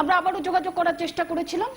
আমরা আবারও যোগাযোগ করার চেষ্টা করেছিলাম।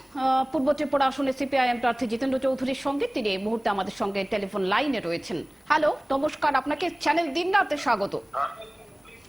পূর্ব ত্রিপুরা আসনে সিপিআইএম প্রার্থী জিতেন্দ্র চৌধুরীর সঙ্গে। তিনি এই মুহূর্তে আমাদের সঙ্গে টেলিফোন লাইনে রয়েছেন। হ্যালো নমস্কার। আপনাকে চ্যানেল দিনরাতে স্বাগত।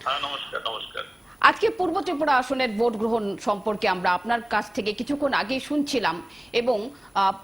হ্যাঁ নমস্কার নমস্কার। আজকে পূর্ব ত্রিপুরা আসনের ভোট গ্রহণ সম্পর্কে আমরা আপনার কাছ থেকে কিছুক্ষণ আগেই শুনছিলাম এবং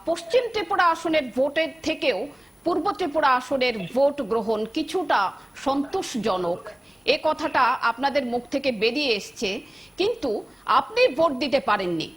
পশ্চিম ত্রিপুরা আসনের ভোটের থেকেও পূর্ব ত্রিপুরা আসনের ভোট গ্রহণ কিছুটা সন্তোষজনক। এ কথাটা আপনাদের মুখ থেকে বেরিয়ে এসছে কিন্তু আপনি ভোট দিতে পারেননি।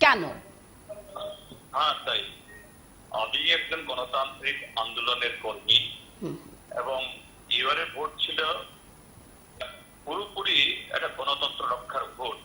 কেন? হ্যাঁ তাই। আমি একজন গণতান্ত্রিক আন্দোলনের কর্মী এবং এবারে ভোট ছিল পুরোপুরি একটা গণতন্ত্র রক্ষার ভোট।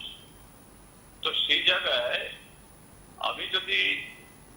তো সেই জায়গায় আমি যদি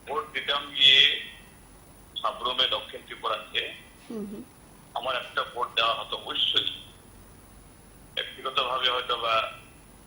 ভোট দিতাম গিয়ে সাবরুমে দক্ষিণ ত্রিপুরাতে আমার একটা ভোট দেওয়া হতো অবশ্যই। ব্যক্তিগত ভাবে হয়তো বা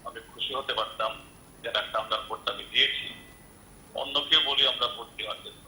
আমি খুশি হতে পারতাম যে একটা আপনার ভোটটা আমি দিয়েছি। অন্যকে বলি আমরা ভোট দেওয়ার জন্য।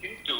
কিন্তু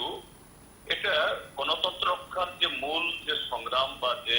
এটা গণতন্ত্র রক্ষার যে মূল যে সংগ্রাম বা যে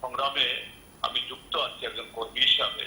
সংগ্রামে আমি যুক্ত আছি একজন কর্মী হিসাবে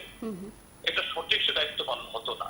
এটা সঠিক সে দায়িত্ব পালন হতো না।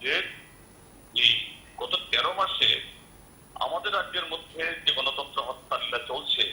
যে এই গত তেরো মাসে আমাদের রাজ্যের মধ্যে যে গণতন্ত্র হত্যালীলা চলছে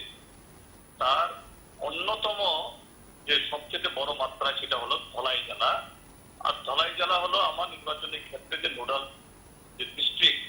তার অন্যতম যে সবচেয়ে বড় মাত্রা সেটা হলো ধলাই জেলা আর ধলাই জেলা হলো আমার নির্বাচনী ক্ষেত্রে যে নোডাল যে ডিস্ট্রিক্ট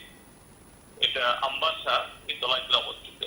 এটা আমবাসা এই ধলাই জেলা অবস্থিত।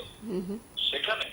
সেখানে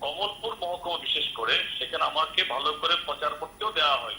কমলপুর মহকুমা বিশেষ করে সেখানে আমাকে ভালো করে প্রচার করতেও দেওয়া হয়।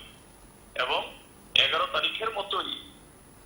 এবং এগারো তারিখের মতোই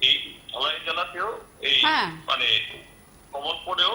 এই ধলাই জেলাতেও এই হ্যাঁ। মানে কমলপুরেও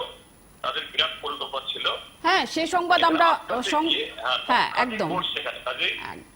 তাদের বিরাট পরিকল্পনা ছিল। হ্যাঁ সে সংবাদ আমরা হ্যাঁ, হ্যাঁ একদম। ভোট সেখানে কাজে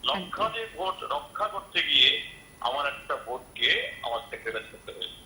লক্ষাধিক ভোট রক্ষা করতে গিয়ে আমার একটা ভোটকে আমার সেক্রেটারি করতে হয়েছে।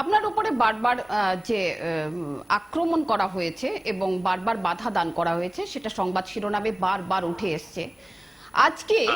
আপনার উপরে বারবার যে আক্রমণ করা হয়েছে এবং বারবার বাধা দান করা হয়েছে সেটা সংবাদ শিরোনামে বারবার উঠে এসছে। আজকে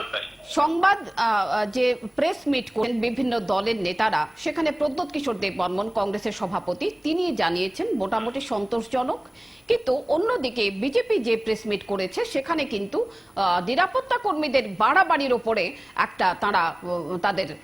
সংবাদ আহ, আহ, যে প্রেস মিট করেন বিভিন্ন দলের নেতারা সেখানে প্রদ্যোৎ কিশোর দেব বর্মন কংগ্রেসের সভাপতি তিনি জানিয়েছেন মোটামুটি সন্তোষজনক। কিন্তু অন্যদিকে বিজেপি যে প্রেস মিট করেছে সেখানে কিন্তু নিরাপত্তা কর্মীদের বাড়াবাড়ির ওপরে একটা তারা তাদের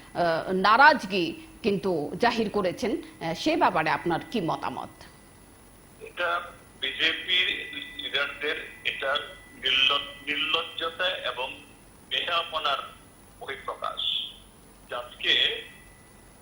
নারাজগি কিন্তু জাহির করেছেন। সে ব্যাপারে আপনার কি মতামত? এটা বিজেপির লিডারদের এটা নির্ল- নির্লজ্জতা এবং বেহাপনার বহিঃপ্রকাশ যে আজকে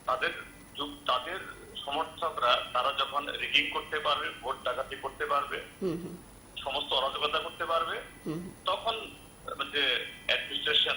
তাদের যুগ- তাদের সমর্থকরা তারা যখন রিগিং করতে পারবে ভোট ডাকাতি করতে পারবে সমস্ত অরাজকতা করতে পারবে তখন যে অ্যাডমিনিস্ট্রেশন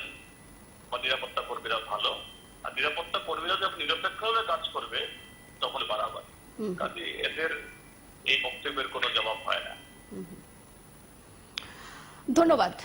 বা নিরাপত্তা কর্মীরা ভালো আর নিরাপত্তা কর্মীরা যখন নিরপেক্ষভাবে কাজ করবে তখন বাড়াবাড়ি। কাজে এদের এই বক্তব্যের কোনো জবাব হয় না। ধন্যবাদ।